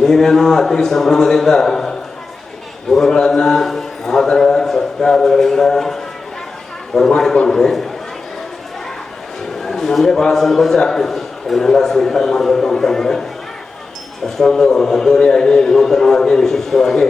ನೀವೇನೋ ಅತಿ ಸಂಭ್ರಮದಿಂದ ಗುರುಗಳನ್ನು ಆದರ ಸತ್ಕಾರಗಳಿಂದ ಬರಮಾಡಿಕೊಂಡ್ರೆ, ನಮಗೆ ಭಾಳ ಸಂಕೋಚ ಆಗ್ತಿತ್ತು ಅದನ್ನೆಲ್ಲ ಸ್ವೀಕಾರ ಮಾಡಬೇಕು ಅಂತಂದರೆ ಅಷ್ಟೊಂದು ಅದ್ದೂರಿಯಾಗಿ, ವಿನೂತನವಾಗಿ, ವಿಶಿಷ್ಟವಾಗಿ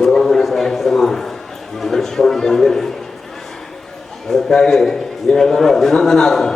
ಗುರುವಂದನ ಕಾರ್ಯಕ್ರಮ ನಡೆಸ್ಕೊಂಡು ಬಂದಿರಿ ಅದಕ್ಕಾಗಿ ನೀವೆಲ್ಲರೂ ಅಭಿನಂದನಾರ್ಹರು.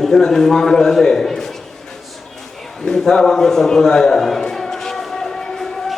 ಇಂದಿನ ದಿನಮಾನಗಳಲ್ಲಿ ಇಂಥ ಒಂದು ಸಂಪ್ರದಾಯ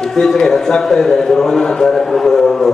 ಇತ್ತೀಚೆಗೆ ಹೆಚ್ಚಾಗ್ತಾ ಇದೆ. ಗುರುವಂದನ ಕಾರ್ಯಕ್ರಮದ ಒಂದು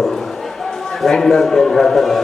ಟ್ರೆಂಡ್ ಅಂತ ಏನು ಹೇಳ್ತಾರೆ.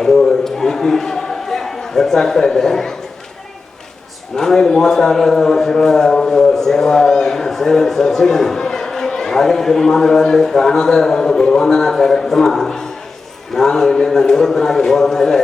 ಅದು ರೀತಿ ಹೆಚ್ಚಾಗ್ತಾ ಇದೆ. ನಾನು ಇಲ್ಲಿ ಮೂವತ್ತಾರು ವರ್ಷಗಳ ಒಂದು ಸೇವಾ, ಸೇವೆ ಸಲ್ಲಿಸಿದ್ದೀನಿ. ಆಗಿನ ದಿನಮಾನಗಳಲ್ಲಿ ಕಾಣದ ಒಂದು ಗುರುವಂದನಾ ಕಾರ್ಯಕ್ರಮ ನಾನು ಇಲ್ಲಿಂದ ನಿವೃತ್ತನಾಗಿ ಹೋದ ಮೇಲೆ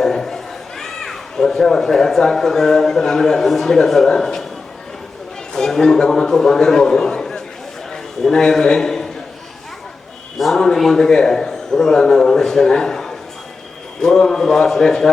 ವರ್ಷ ವರ್ಷ ಹೆಚ್ಚಾಗ್ತದೆ ಅಂತ ನನಗೆ ಅನಿಸ್ಲಿಕ್ಕತ್ತದ ನಿಮ್ಮ ಗಮನಕ್ಕೂ ಬಂದಿರ್ಬೋದು. ಏನೇ ಇರಲಿ, ನಾನು ನಿಮ್ಮೊಂದಿಗೆ ಗುರುಗಳನ್ನು ವಂದಿಸ್ತೇನೆ. ಗುರು ಅನ್ನೋದು ಬಹಳ ಶ್ರೇಷ್ಠ.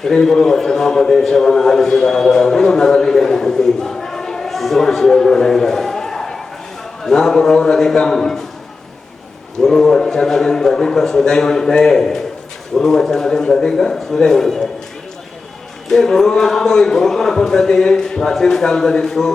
ಶ್ರೀ ಗುರು ವಚನೋಪದೇಶವನ್ನು ಆಲಿಸಿದ ಅದು ನರಲಿಗೆ ಮುಕ್ತಿ ನಿಜವಣ ಶಿವಗಳು ಹೇಳಿದ್ದಾರೆ. ಗುರು ವಚನದಿಂದ ಅಧಿಕ ಸುದೈವಂತೆ ಗುರುವಚನದಿಂದ ಅಧಿಕ ಸುದಯುಂಟೆ ಈ ಈ ಗುರುಕುಲ ಪದ್ಧತಿ ಪ್ರಾಚೀನ ಕಾಲದಲ್ಲಿತ್ತು,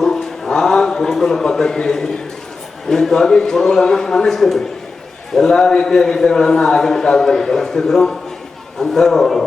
ಆ ಗುರುಕುಲ ಪದ್ಧತಿ ನಿಮಿತ್ತವಾಗಿ ಗುರುಗಳನ್ನು ಮನ್ನಿಸ್ತಿದ್ರು ಎಲ್ಲ ರೀತಿಯ ವಿದ್ಯೆಗಳನ್ನು ಆಗಿನ ಕಾಲದಲ್ಲಿ ಕಲಿಸ್ತಿದ್ರು ಅಂಥವ್ರು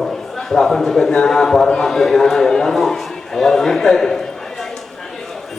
ಪ್ರಾಪಂಚಿಕ ಜ್ಞಾನ, ಪಾರಮಾತ್ಮ ಜ್ಞಾನ ಎಲ್ಲನೂ ಅವರು ನೀಡ್ತಾ ಇದ್ರು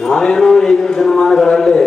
ನಾವೇನು ಈಗಿನ ದಿನಮಾನಗಳಲ್ಲಿ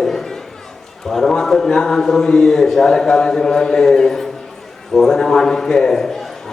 ಪರಮಾತ್ಮ ಜ್ಞಾನ ಅಂತರೂ ಈ ಶಾಲೆ ಕಾಲೇಜುಗಳಲ್ಲಿ ಬೋಧನೆ ಮಾಡಲಿಕ್ಕೆ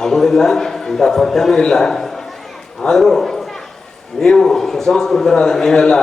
ಆಗೋದಿಲ್ಲ, ಇಂಥ ಪಠ್ಯನೂ ಇಲ್ಲ. ಆದರೂ ನೀವು ಸುಸಂಸ್ಕೃತರಾದ ನೀವೆಲ್ಲ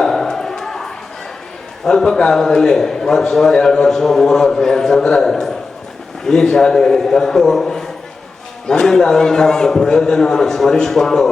ಅಲ್ಪ ಕಾಲದಲ್ಲಿ ವರ್ಷ, ಎರಡು ವರ್ಷ, ಮೂರು ವರ್ಷ ಅಂತಂದ್ರೆ ಈ ಶಾಲೆಯಲ್ಲಿ ಕಲಿತು ನಮ್ಮಿಂದ ಆದಂಥ ಒಂದು ಪ್ರಯೋಜನವನ್ನು ಸ್ಮರಿಸಿಕೊಂಡು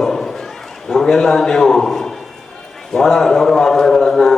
ನಮಗೆಲ್ಲ ನೀವು ಭಾಳ ಗೌರವ ಆಧಾರಗಳನ್ನು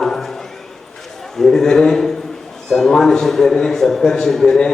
ನೀಡಿದ್ದೀರಿ, ಸನ್ಮಾನಿಸಿದ್ದೀರಿ, ಸತ್ಕರಿಸಿದ್ದೀರಿ.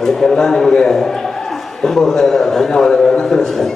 ಅದಕ್ಕೆಲ್ಲ ನಿಮಗೆ ತುಂಬ ಹೃದಯದ ಧನ್ಯವಾದಗಳನ್ನು ತಿಳಿಸ್ತೇನೆ.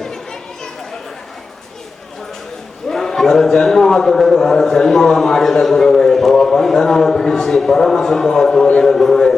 ನರ ಜನ್ಮವ ತೊಡೆದು ಹರ ಜನ್ಮವ ಮಾಡಿದ ಗುರುವೇ, ಭವ ಬಂಧನವ ಬಿಡಿಸಿ ಪರಮ ಸುಖವ ತೋರಿದ ಗುರುವೇ,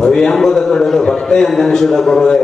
ಭವಿ ಎಂಬುದ ತೊಡೆದು ಭಕ್ತೆಯೆಂದೆನಿಸಿದ ಗುರುವೇ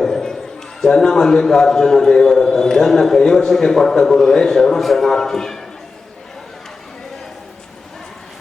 ಜನ್ನ ಮಲ್ಲಿಕಾರ್ಜುನ ದೇವರ ತಂದನ್ನ ಕೈವಶಕ್ಕೆ ಕೊಟ್ಟ ಗುರುವೇ ಶರಣ ಶರಣಾರ್ಥಿ.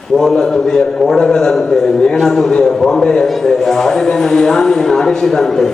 ಕೋಲ ತುದಿಯ ಕೋಡಗದಂತೆ ನೇಣ ತುದಿಯ ಬೊಂಬೆಯಂತೆ ಆಡಿದನಯ್ಯ ನೀನು ಆಡಿಸಿದಂತೆ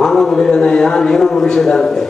ಆನು ಮುಡಿದನಯ್ಯ ನೀನು ನುಡಿಸಿದಂತೆ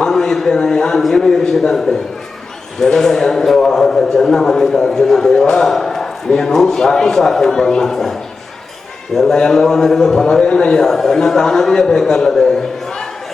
ಆನು ಇದ್ದನಯ್ಯ ನೀನು ಇರಿಸಿದಂತೆ ಜಗದ ಯಂತ್ರವಾಹಕ ಚನ್ನ ಮಲ್ಲಿಕಾರ್ಜುನ ದೇವ ನೀನು ಸಾಕು ಸಾಕೆಂಬನ್ನಕ್ಕ ಎಲ್ಲ ಎಲ್ಲವನ್ನರಿಗೂ ಫಲವೇನಯ್ಯ? ತನ್ನ ತಾನಲ್ಲಿಯೇ ಬೇಕಲ್ಲದೆ?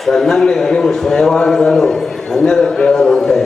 ತನ್ನಲ್ಲಿ ಅರಿವು ಸ್ವಯವಾಗಿರಲು ಅನ್ಯದ ಕೇಳಲುಂಟೆ.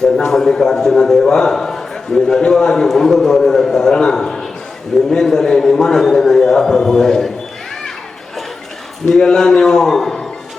ಚೆನ್ನ ಮಲ್ಲಿಕಾರ್ಜುನ ದೇವ, ನೀನು ಅರಿವಾಗಿ ಮುಂದು ತೋರಿದ ಕಾರಣ ನಿಮ್ಮಿಂದಲೇ ನಿಮ್ಮ ಪ್ರಭುವೆ ಪ್ರಭುವೇ. ಈಗೆಲ್ಲ ನೀವು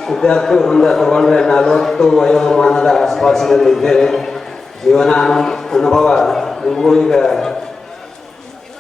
ವಿದ್ಯಾರ್ಥಿ ವೃಂದ ತಗೊಂಡ್ರೆ ನಲವತ್ತು ವಯೋಮಾನದ ಆಸ್ಪಾಸಿನಲ್ಲಿ ಇದ್ದೀರಿ ಜೀವನ ಅನು, ಅನುಭವ ನಿಮಗೂ ಈಗ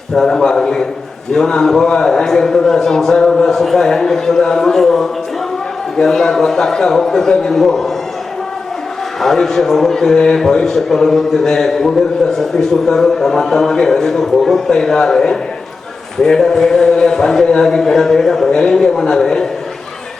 ಪ್ರಾರಂಭ ಆಗಲಿ. ಜೀವನ ಅನುಭವ ಹೆಂಗಿರ್ತದೆ ಸಂಸಾರದ ಸುಖ ಹೆಂಗಿರ್ತದೆ ಅನ್ನೋದು ಈಗೆಲ್ಲ ಗೊತ್ತಾಗ್ತಾ ಹೋಗ್ತದೆ ನಿಮಗೂ. ಆಯುಷ್ಯ ಹೋಗುತ್ತಿದೆ, ಭವಿಷ್ಯ ತೊಲಗುತ್ತಿದೆ. ಕೂಡಿರ್ತ ಸತಿಸುತ್ತರು ತಮ್ಮ ತಮಗೆ ಹರಿದು ಹೋಗುತ್ತಾ ಇದ್ದಾರೆ. ಬೇಡ ಬೇಡದಲ್ಲೇ ಬೇಡ ಬೇಡ ಬಯಲಿಂಗೆ ಮನವೇ.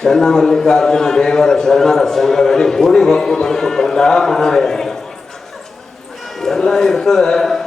ಚನ್ನ ಮಲ್ಲಿಕಾರ್ಜುನ ದೇವರ ಶರಣರ ಸಂಘದಲ್ಲಿ ಭೂಮಿ ಹೊಕ್ಕು ಬದುಕು ಮನವೇ. ಎಲ್ಲ ಇರ್ತದೆ.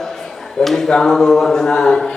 ಕಣ್ಣಿಗೆ ಕಾಣೋದು ಅದನ್ನ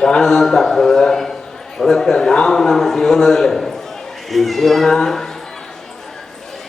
ಕಾಣದಂತ ಆಗ್ತದೆ. ಅದಕ್ಕೆ ನಾವು ನಮ್ಮ ಜೀವನದಲ್ಲಿ, ಈ ಜೀವನ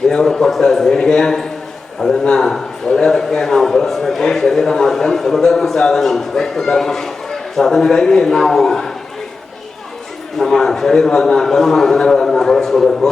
ದೇವರು ಕೊಟ್ಟ ದೇಣಿಗೆ, ಅದನ್ನು ಒಳ್ಳೆಯದಕ್ಕೆ ನಾವು ಬಳಸಬೇಕು. ಶರೀರ ಮಾಧ್ಯಮ ಸುಲಧರ್ಮ ಸಾಧನ, ಶ್ರೇಷ್ಠ ಧರ್ಮ ಸಾಧನೆಗಾಗಿ ನಾವು ನಮ್ಮ ಶರೀರವನ್ನು ಕರ್ಮ ದಿನಗಳನ್ನು ಬಳಸ್ಕೋಬೇಕು.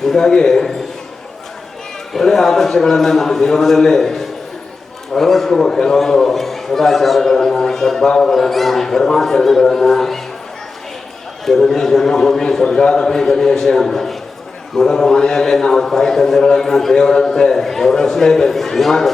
ಹೀಗಾಗಿ ಒಳ್ಳೆಯ ಆದರ್ಶಗಳನ್ನು ನಮ್ಮ ಜೀವನದಲ್ಲಿ ಅಳವಡಿಸ್ಕೋಬೇಕು. ಕೆಲವೊಂದು ಸದಾಚಾರಗಳನ್ನು, ಸದ್ಭಾವಗಳನ್ನು, ಧರ್ಮಾಚರಣೆಗಳನ್ನು. ಜನನಿ, ಜನ್ಮಭೂಮಿ ಸ್ವರ್ಗಾರಭಿ ಗಣೇಶ ಅಂತ. ಮೊದಲ ಮನೆಯಲ್ಲಿ ನಾವು ತಾಯಿ ತಂದೆಗಳನ್ನು ದೇವರಂತೆ ಗೌರವಿಸಲೇಬೇಕು. ನಿಜವಾಗ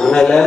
ಆಮೇಲೆ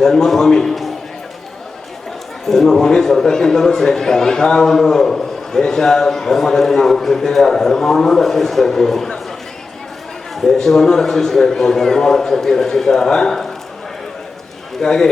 ಜನ್ಮಭೂಮಿ. ಜನ್ಮಭೂಮಿ ಸ್ವರ್ಗಕ್ಕಿಂತಲೂ ಶ್ರೇಷ್ಠ. ಅಂತಹ ಒಂದು ದೇಶ, ಧರ್ಮದಲ್ಲಿ ನಾವು ಹುಟ್ಟಿದ್ದೇವೆ ಆ ಧರ್ಮವನ್ನು ರಕ್ಷಿಸಬೇಕು. ದೇಶವನ್ನು ರಕ್ಷಿಸಬೇಕು. ಧರ್ಮ ರಕ್ಷತೆ ರಕ್ಷಿತ ಹೀಗಾಗಿ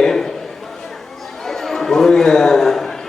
ಗುರುವಿಗೆ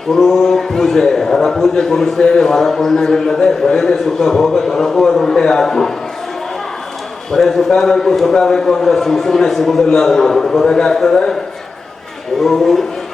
ಗುರು ಪೂಜೆ, ಹರ ಪೂಜೆ ಗುರು ಸೇವೆ ವರ ಪುಣ್ಯವಿಲ್ಲದೆ ಬರೆದೇ ಸುಖ ಭೋಗ ದೊರಕುವುದುಂಟೆ ಆತ್ಮ. ಬರೀ ಸುಖ ಬೇಕು ಸುಖ ಬೇಕು ಅಂದರೆ ಸುಮ್ ಸುಮ್ಮನೆ ಸಿಗುವುದಿಲ್ಲ. ಅದನ್ನು ಹುಡ್ಕೋಬೇಕಾಗ್ತದೆ ಗುರು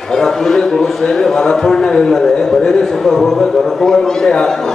ಹರ ಪೂಜೆ ಗುರು ಸೇವೆ ವರ ಪುಣ್ಯವಿಲ್ಲದೆ ಬರೀದೆ ಸುಖ ಭೋಗ ದೊರಕುವಂತೆ ಆತ್ಮ.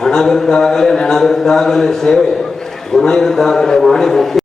ಹಣವಿದ್ದಾಗಲೇ ನೆಣವಿದ್ದಾಗಲೇ ಸೇವೆ, ಗುಣ ಇದ್ದಾಗಲೇ ಮಾಡಿ ಮುಕ್ತಿ